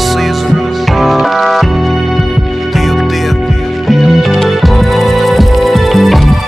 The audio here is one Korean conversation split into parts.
preciso de o ter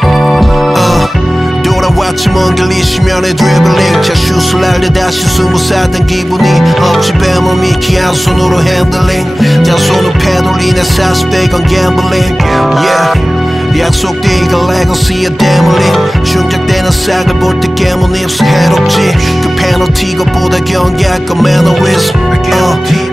uh, 돌아왔지 먼 길리시면의 드리블링 제 슛을 날때 다시 숨고 살던 기분이 없지 뱀을 미키 한 손으로 핸들링 장손을 패돌리네 40대간 갬블링. Yeah. 약속된 그 레거시의 데몰린 충격되는 싹을 볼때 깨문 입술 해롭지. 그 페널티가 보다 경계할 거 매너리즘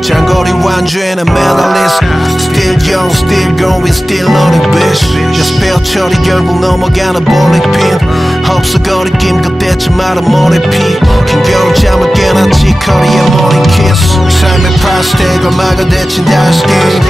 장거리 완주에는 메달리스트 Still young, still growing, still learning bitch. 자 스페어 처리 결국 넘어가는 볼링핀 흡수거리낌 그때쯤 말은 머리피 긴 겨울 잠을 깨놨지 커리의 morning kiss. 삶의 프라이스 태그 막아 대친 다시 게임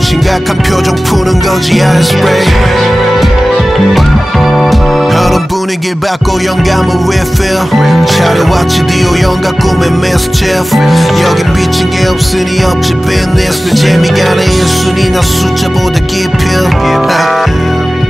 심각한 표정 푸는 거지 아이스브레이 흐름 분위기를 바꿔 영감을 refill 차려왔지 디오 영감 꿈의 mischief 여긴 미친 게 없으니 없지 비즈니스 내 재미가 내 1순위 나 숫자보다 깊이.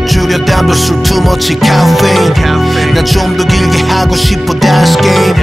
줄여 담배술 too much caffeine. 난좀 더 길게 하고 싶어 다시 게임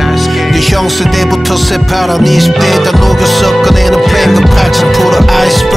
네 형 세대부터 새파란 20대 다 녹여 섞어내는 뱅크 8,000% 아이스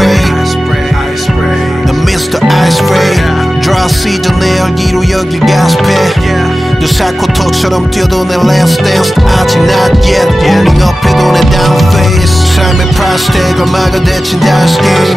Season 내 열기로 여길 가스패 너 사코토처럼 뛰어도 내 last dance 아직 not yet. Warming up 해도 내 down face. 삶의 price tag을 막아 대친 다시 게임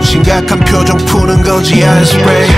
심각한 표정 푸는 거지 Spray.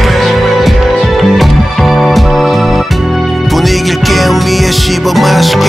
분위기를 깨운 위에 씹어 마실게.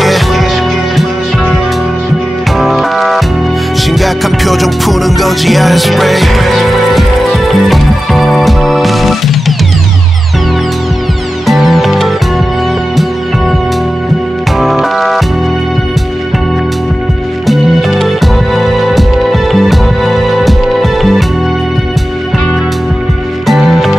심각한 표정 푸는 거지 아이스브레이